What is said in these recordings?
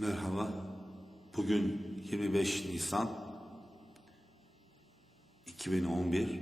Merhaba. Bugün 25 Nisan 2011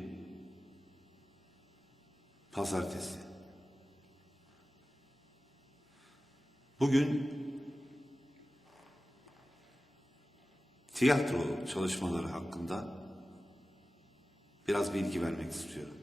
Pazartesi. Bugün tiyatro çalışmaları hakkında biraz bilgi vermek istiyorum.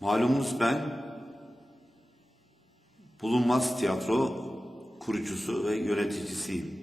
Malumunuz ben Bulunmaz Tiyatro kurucusu ve yöneticisiyim.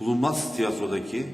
Bulunmaz Tiyatro'daki,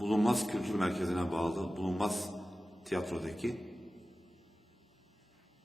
Bulunmaz Kültür Merkezi'ne bağlı Bulunmaz Tiyatro'daki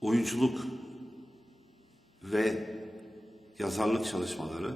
oyunculuk ve yazarlık çalışmaları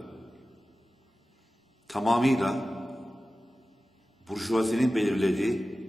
tamamıyla burjuvazinin belirlediği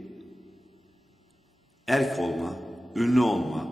erk olma, ünlü olma,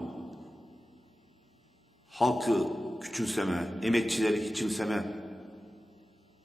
halkı küçümseme, emekçileri küçümseme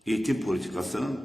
eğitim politikasının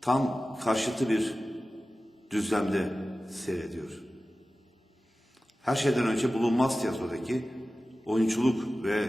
tam karşıtı bir düzlemde seyrediyor. Her şeyden önce bulunmaz tiyatrodaki oyunculuk ve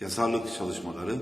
yazarlık çalışmaları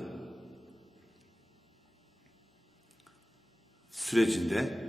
sürecinde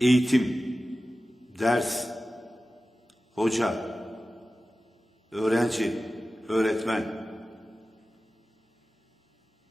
eğitim, ders, hoca, öğrenci, öğretmen,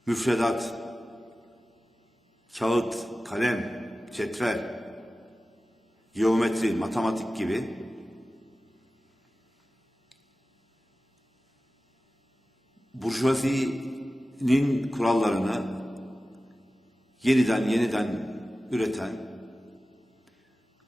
müfredat, kağıt, kalem, cetvel, geometri, matematik gibi burjuvazinin kurallarını yeniden yeniden üreten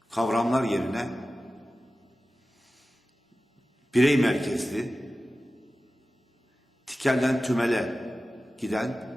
kavramlar yerine birey merkezli, tikelden tümele giden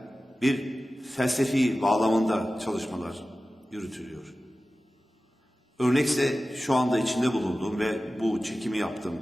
bir felsefi bağlamında çalışmalar yürütülüyor. Örnekse şu anda içinde bulunduğum ve bu çekimi yaptığım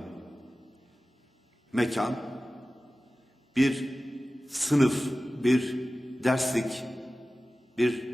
mekan bir sınıf, bir derslik, bir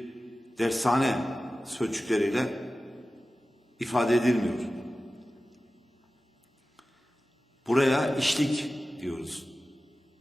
dershane sözcükleriyle ifade edilmiyor. Buraya işlik diyoruz.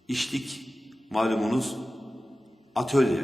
İşlik malumunuz atölye,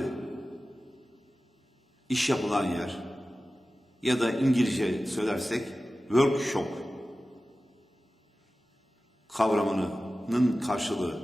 iş yapılan yer ya da İngilizce söylersek workshop kavramının karşılığı,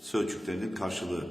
sözcüklerinin karşılığı.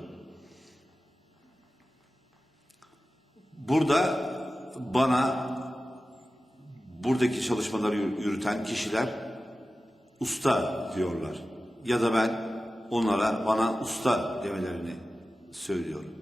Burada bana buradaki çalışmaları yürüten kişiler usta diyorlar. Ya da ben onlara bana usta demelerini söylüyorum.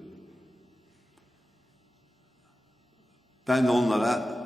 Ben de onlara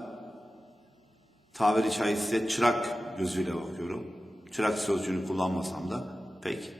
tabiri caizse çırak gözüyle bakıyorum. Çırak sözcüğünü kullanmasam da pek.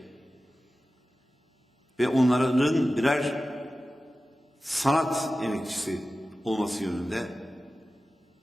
Ve onların birer sanat emekçisi olması yönünde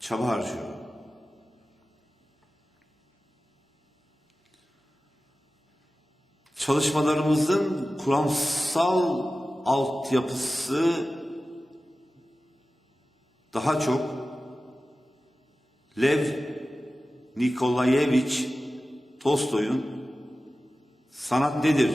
çaba harcıyorum. Çalışmalarımızın kuramsal altyapısı daha çok Lev Nikolayevich Tolstoy'un Sanat Nedir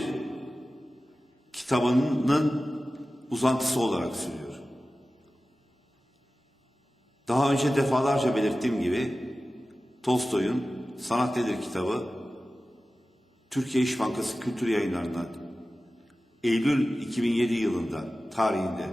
kitabının uzantısı olarak sürüyor. Daha önce defalarca belirttiğim gibi Tolstoy'un Sanat Nedir kitabı Türkiye İş Bankası Kültür Yayınları'ndan Eylül 2007 yılında tarihinde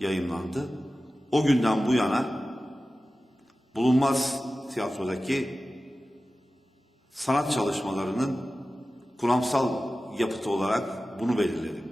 yayınlandı. O günden bu yana bulunmaz tiyatrodaki sanat çalışmalarının kuramsal yapıtı olarak bunu belirledim.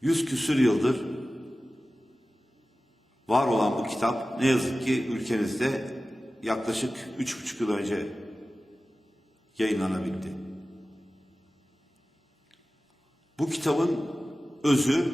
Yüz küsür yıldır var olan bu kitap ne yazık ki ülkemizde yaklaşık üç buçuk yıl önce yayınlanabildi. Bu kitabın özü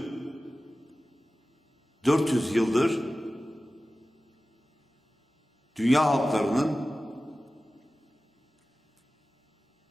400 yıldır dünya halklarının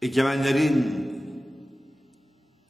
egemenlerin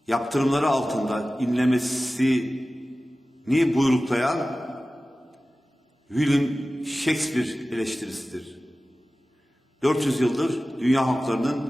yaptırımları altında inlemesini buyruklayan William Shakespeare eleştirisidir. 400 yıldır dünya halklarının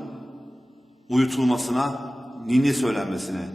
uyutulmasına, ninni söylenmesine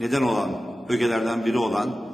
neden olan ögelerden biri olan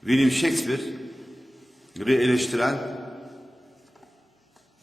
William Shakespeare'i eleştiren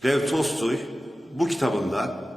Lev Tolstoy bu kitabında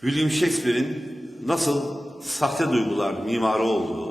William Shakespeare'in nasıl sahte duygular mimarı olduğu,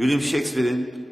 William Shakespeare'in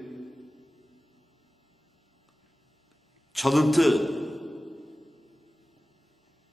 çalıntı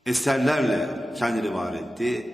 eserlerle kendini var etti.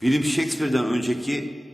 William Shakespeare'den önceki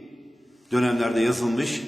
dönemlerde yazılmış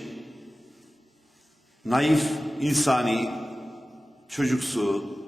naif, insani, çocuksu,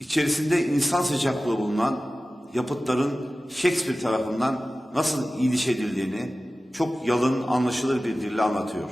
içerisinde insan sıcaklığı bulunan yapıtların Shakespeare tarafından nasıl iniş edildiğini çok yalın, anlaşılır bir dille anlatıyor.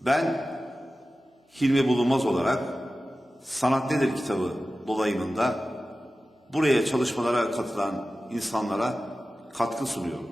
Ben Hilmi Bulunmaz olarak Sanat Nedir kitabı dolayımında buraya çalışmalara katılan insanlara katkı sunuyorum.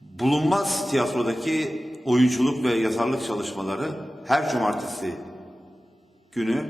Bulunmaz tiyatrodaki oyunculuk ve yazarlık çalışmaları her cumartesi günü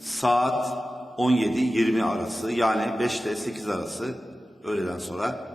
saat 17-20 arası yani 5 ile 8 arası öğleden sonra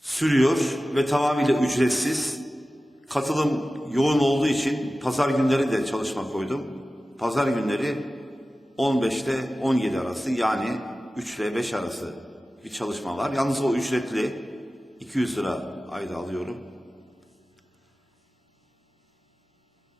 sürüyor ve tamamıyla ücretsiz. Katılım yoğun olduğu için pazar günleri de çalışma koydum. Pazar günleri 15 ile 17 arası yani 3 ile 5 arası bir çalışma var. Yalnız o ücretli 200 lira ayda alıyorum.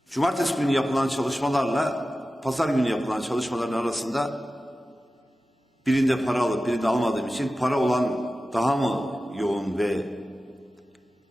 Cumartesi günü yapılan çalışmalarla pazar günü yapılan çalışmaların arasında birinde para alıp birinde almadığım için para olan daha mı yoğun ve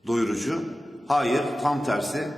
doyurucu? Hayır, tam tersi.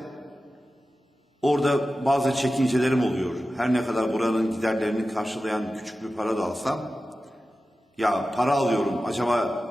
Orada bazı çekincelerim oluyor. Her ne kadar buranın giderlerini karşılayan küçük bir para da alsam, ya para alıyorum, acaba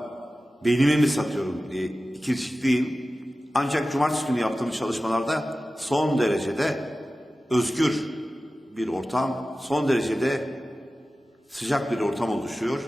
beynimi mi satıyorum diye ikircikliyim. Ancak cumartesi günü yaptığım çalışmalarda son derecede özgür bir ortam, son derecede sıcak bir ortam oluşuyor.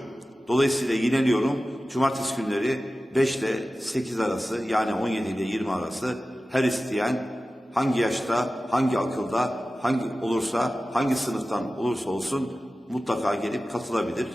Dolayısıyla yineliyorum. Cumartesi günleri 5 ile 8 arası yani 17 ile 20 arası her isteyen hangi yaşta, hangi akılda, hangi olursa, hangi sınıftan olursa olsun mutlaka gelip katılabilir.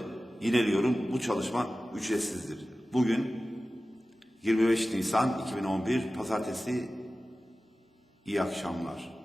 Yineliyorum bu çalışma ücretsizdir. Bugün 25 Nisan 2011 Pazartesi iyi akşamlar.